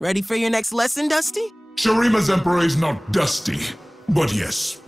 Ready for your next lesson, Dusty? Shurima's emperor is not dusty, but yes.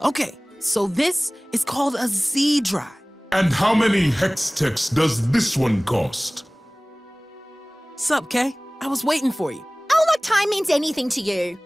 Okay, so this is called a Z drive. And how many hextechs does this one cost? Sup, Kay? I was waiting for you. Oh, like time means anything to you.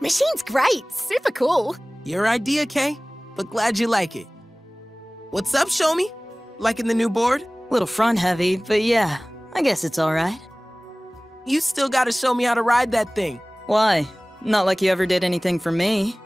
Machine's great, super cool. Your idea, Kay, but glad you like it. What's up, show me? Liking the new board? Little front heavy, but yeah, I guess it's alright. You still gotta show me how to ride that thing. Why? Not like you ever did anything for me.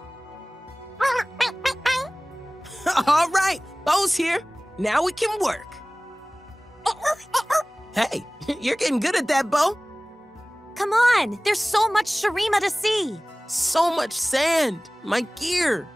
All right, Bo's here. Now we can work. Hey, you're getting good at that, Bo. Come on, there's so much Shurima to see. So much sand. My gear.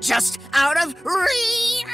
Just out of reach.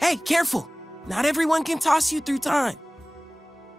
Hey, careful. Not everyone can toss you through time.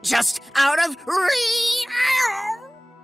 Just out of reach.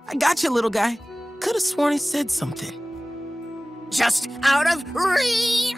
I got you, little guy. Could have sworn he said something. Just out of reach.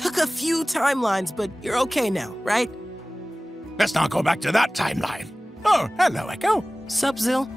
Took a few timelines, but you're okay now, right? Let's not go back to that timeline. Oh, hello, Ekko. Sup, Zil?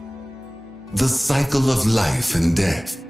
The cycle of life and death.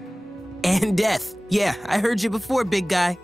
And death. Yeah, I heard you before, big guy.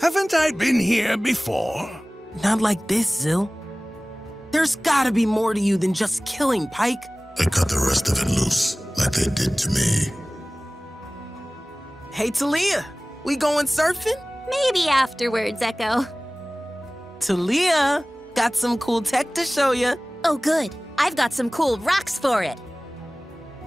Haven't I been here before? Not like this, Zil. There's gotta be more to you than just killing Pyke. They cut the rest of it loose, like they did to me. Hey, Taliyah, we going surfing? Maybe afterwards, Ekko. Taliyah, got some cool tech to show you. Oh, good. I've got some cool rocks for it.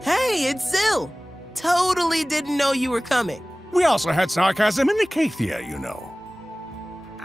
Hey, it's Zil. Totally didn't know you were coming. We also had sarcasm in the Acacia, you know.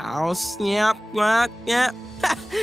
Oh, snap, snap, snap.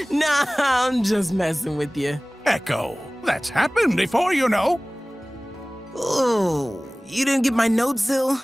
nah, I'm just messing with you. Ekko, that's happened before, you know. Oh, you didn't get my note, Zil?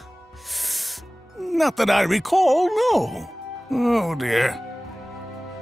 Not that I recall, no. Oh, dear.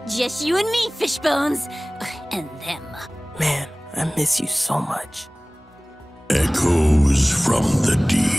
Just you and me, Fishbones. And them. Man, I miss you so much. Echoes from the deep.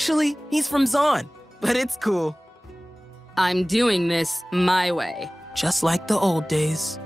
Actually, he's from Zaun, but it's cool. I'm doing this my way. Just like the old days.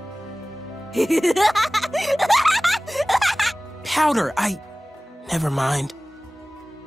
Powder, I. Never mind.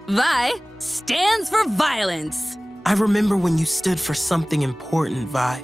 Vi stands for violence. I remember when you stood for something important, Vi.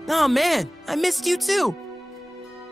Oh man, I missed you too.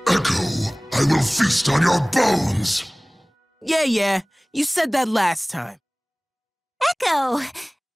Ekko, I will feast on your bones! Yeah, yeah, you said that last time. Ekko,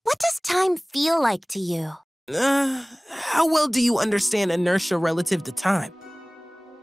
what does time feel like to you? Uh, how well do you understand inertia relative to time?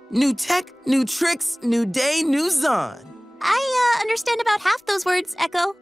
New tech, new tricks, new day, new Zaun. I uh, understand about half those words, Ekko.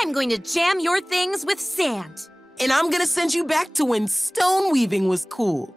I'm going to jam your things with sand. And I'm gonna send you back to when stone weaving was cool.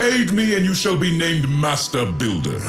Aid me and you shall be named Master Builder.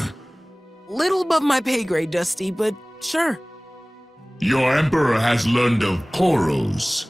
Little above my pay grade, Dusty, but sure. Your Emperor has learned of Poros.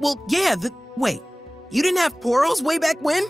Well, yeah, the. Wait, you didn't have Poros way back when?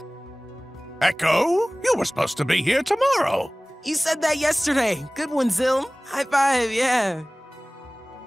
Ekko, you were supposed to be here tomorrow. You said that yesterday. Good one, Zil. High five, yeah.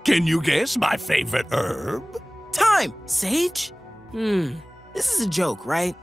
Can you guess my favorite herb? Time! Sage? Hmm. This is a joke, right?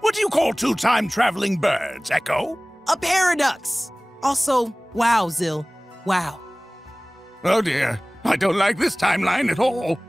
What do you call two time traveling birds, Ekko? A paradox! Also, wow, Zil. Wow. Oh dear, I don't like this timeline at all.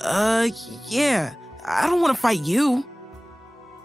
Uh, yeah. I don't want to fight you.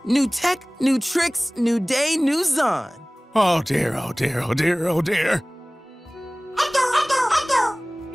New tech, new tricks, new day, new Zaun. Oh dear, oh dear, oh dear, oh dear.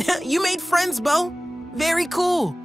you made friends, Bo. Very cool.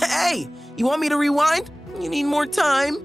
Hey, you want me to rewind? You need more time?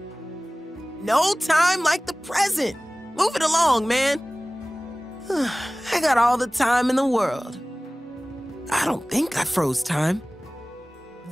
No time like the present. Move it along, man. I got all the time in the world. I don't think I froze time.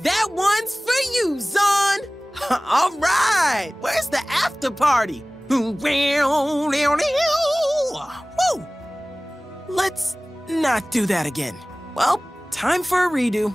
That one's for you, Zaun. all right, where's the after party? Woo! Let's not do that again. Well, time for a redo.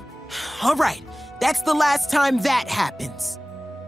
All right, that's the last time that happens.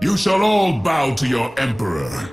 You shall all bow to your Emperor.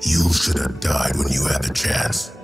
You should have died when you had the chance.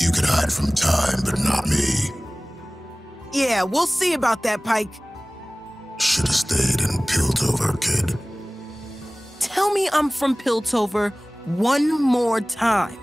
You can hide from time, but not me. Yeah, we'll see about that, Pyke. Should've stayed in Piltover, kid. Tell me I'm from Piltover one more time.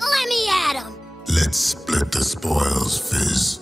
Let me at him. Let's split the spoils, Fizz.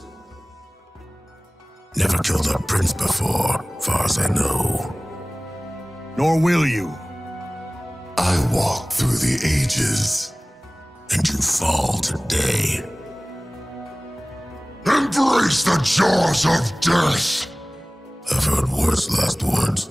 Never killed a prince before, far as I know. Nor will you. I walk through the ages, and you fall today. Embrace the jaws of death! I've heard worse last words.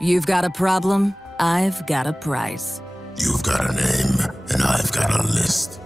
You've got a problem, I've got a price. You've got a name, and I've got a list.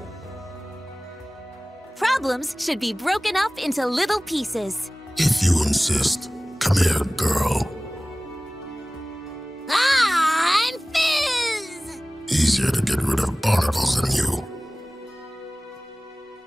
Problems should be broken up into little pieces. If you insist, come here, girl. Ah, I'm Fizz! Easier to get rid of barnacles than you.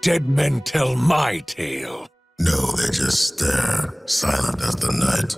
Dead men tell my tale. No, they just stare, silent as the night.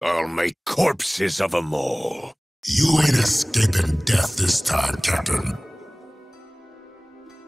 I'll make corpses of 'em all. You ain't escaping death this time, Captain.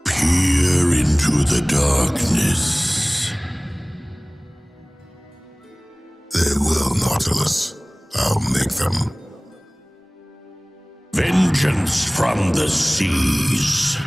Peer into the darkness. They will, Nautilus. I'll make them. Vengeance from the seas.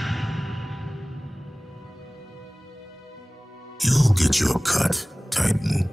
You'll get your cut, Titan.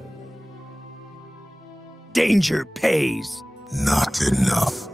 Danger pays. Not enough.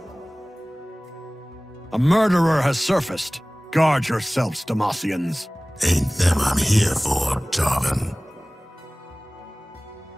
A murderer has surfaced. Guard yourselves, Demacians. Ain't them I'm here for, Jarvan.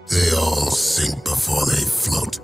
They all sink before they float.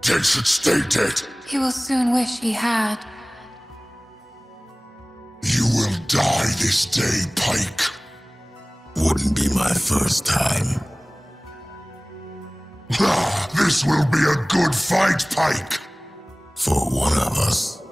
Dead should stay dead. He will soon wish he had. You will die this day, Pyke. Wouldn't be my first time. This will be a good fight, Pyke. For one of us.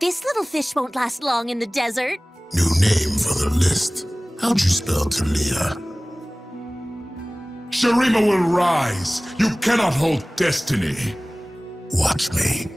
This little fish won't last long in the desert. New name for the list. How'd you spell Taliyah? Shurima will rise. You cannot hold destiny. Watch me.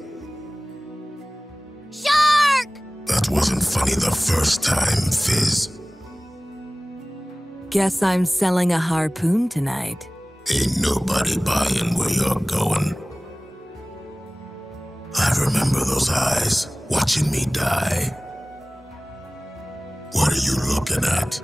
Shark! That wasn't funny the first time, Fizz. Guess I'm selling a harpoon tonight. Ain't nobody buying where you're going. I remember those eyes watching me die. What are you looking at?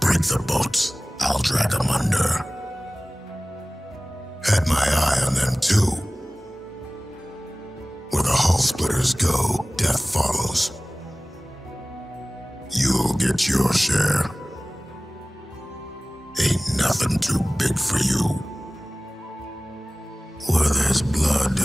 Break the boats. I'll drag them under. Had my eye on them too. Where the hull splitters go, death follows. You'll get your share. Ain't nothing too big for you. Where there's blood,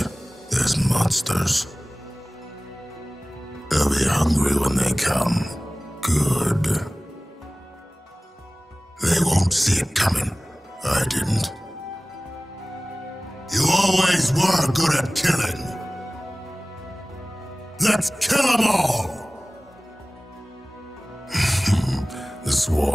there's monsters. They'll be hungry when they come. Good.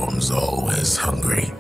Swarm's always hungry.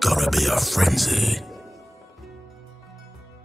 Gotta be a frenzy.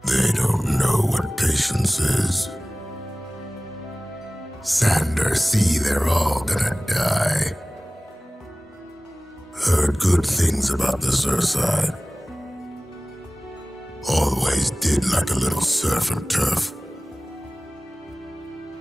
They don't know what patience is. Sander, see, they're all gonna die. Heard good things about the Xer'sai. Always did like a little surf and turf.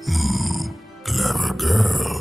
Hmm, clever girl.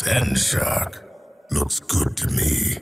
Sand shark looks good to me.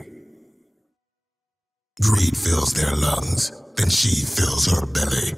Greed fills their lungs, then she fills her belly.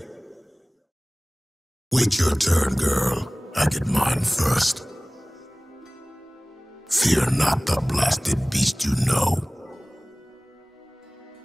Wait your turn, girl. I get mine first. Fear not the blasted beast you know.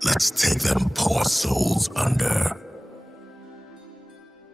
Let's take them poor souls under.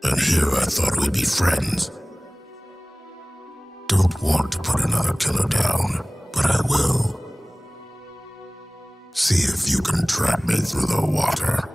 And here I thought we'd be friends. Put another killer down, but I will. See if you can trap me through the water.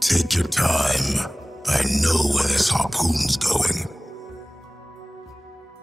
Take your time. I know where this harpoon's going.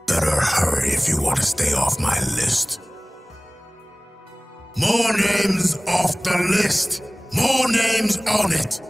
Better hurry if you want to stay off my list. More names off the list. More names on it.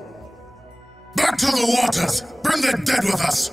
Back to the waters. Bring the dead with us.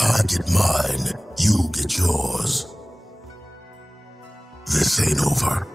I get mine, you get yours. This ain't over.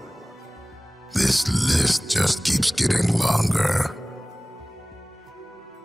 This list just keeps getting longer.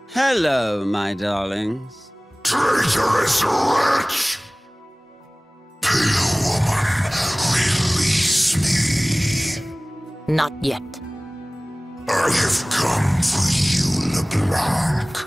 Hello, my darlings. Traitorous wretch! Pale woman, release me. Not yet. I have come for you, LeBlanc.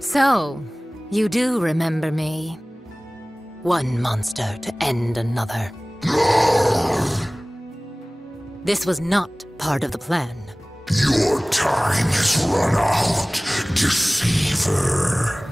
So, you do remember me. One monster to end another. This was not part of the plan. Your time has run out, deceiver.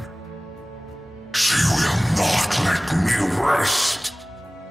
She will not let me rest.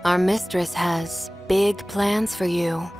Our mistress has big plans for you.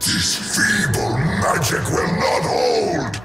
This feeble magic will not hold.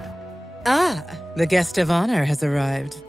Ah, the guest of honor has arrived.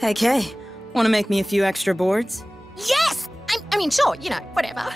Hey, Kay. Want to make me a few extra boards? Yes! I, I mean, sure, you know, whatever.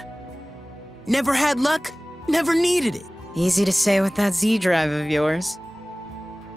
Never had luck, never needed it. Easy to say with that Z drive of yours.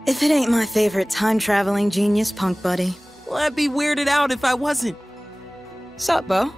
If it ain't my favorite time traveling genius, punk buddy. Well, I'd be weirded out if I wasn't. Sup, Bo?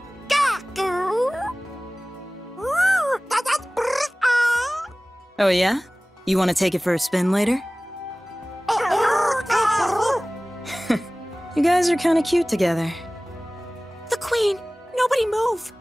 Oh, yeah? You want to take it for a spin later? You guys are kind of cute together. The queen! Nobody move!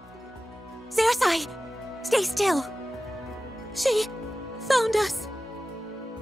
Xer'sai! Stay still! She found us.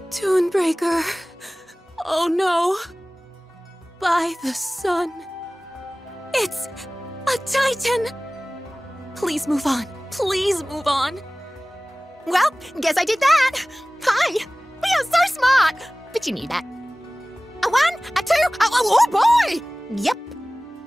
Dunebreaker. Oh no. By the sun. It's a titan! Please move on. Please move on. Well, guess I did that. Hi. We are so smart. But you knew that. One, a two, a, oh, oh boy! Yep.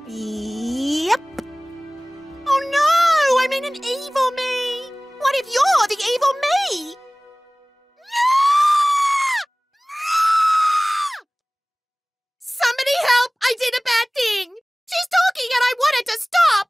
Yep. Oh no! I mean an evil me! What if you're the evil me? Somebody help! I did a bad thing! She's talking and I wanted to stop!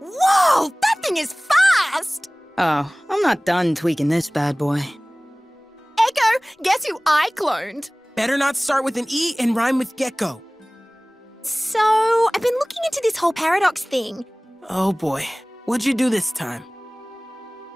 Whoa! That thing is fast! Oh, I'm not done tweaking this bad boy. Ekko, guess who I cloned? Better not start with an E and rhyme with gecko. So, I've been looking into this whole paradox thing. Oh boy, what'd you do this time?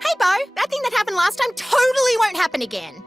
Hey, Bo, that thing that happened last time totally won't happen again.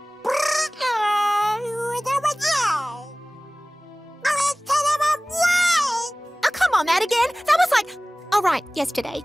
Oh, come on, that again? That was like, all right, yesterday.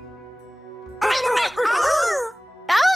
oh,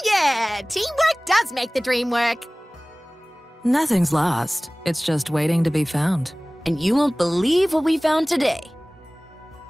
yeah, teamwork does make the dream work. Nothing's lost. It's just waiting to be found. And you won't believe what we found today.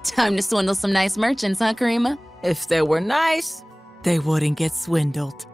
Time to swindle some nice merchants, huh, Karima? If they were nice, they wouldn't get swindled.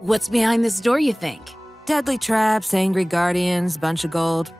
What's behind this door, you think? Deadly traps, angry guardians, bunch of gold.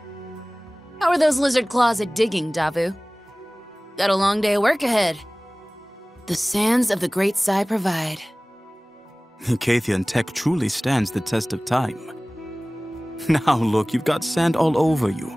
How are those lizard claws at digging, Davu? Got a long day of work ahead. The sands of the Great Sai provide. Cathian tech truly stands the test of time. Now look, you've got sand all over you.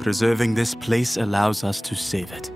Preserving this place allows us to save it.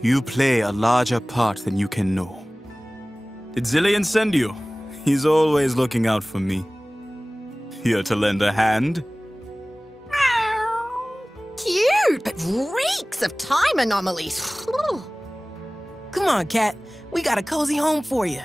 You play a larger part than you can know. Did Zilean send you? He's always looking out for me. Here to lend a hand? Cute, but reeks of time anomalies. Come on, cat. We got a cozy home for you.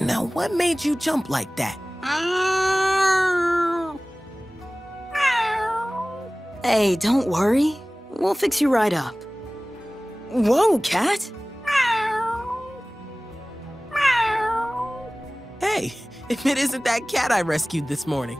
Now, what made you jump like that? Hey, don't worry. We'll fix you right up. Whoa, cat! Hey, if it isn't that cat I rescued this morning.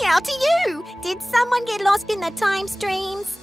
Meow to you! Did someone get lost in the time streams?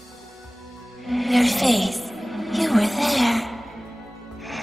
Your face. You were there.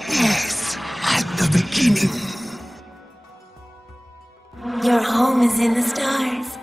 Yes, at the beginning. Home is in the stars.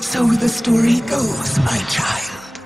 So the story goes, my child.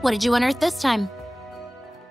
What did you unearth this time?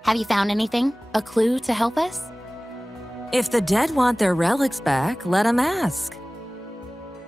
Have you found anything? A clue to help us? If the dead want their relics back, let them ask.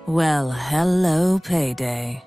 Well, hello, Payday.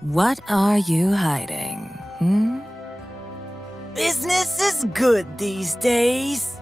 What are you hiding, hmm? Business is good these days.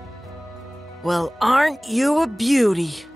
Well, aren't you a beauty?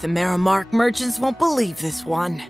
The Merrimark merchants won't believe this one.